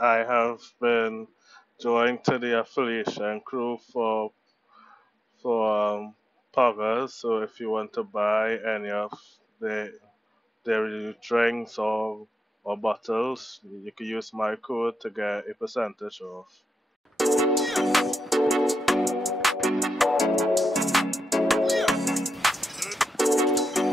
I have been joined to the affiliation crew for for um, Poggers. So if you want to buy any of the dairy drinks or or bottles, you can use my code to get a percentage off.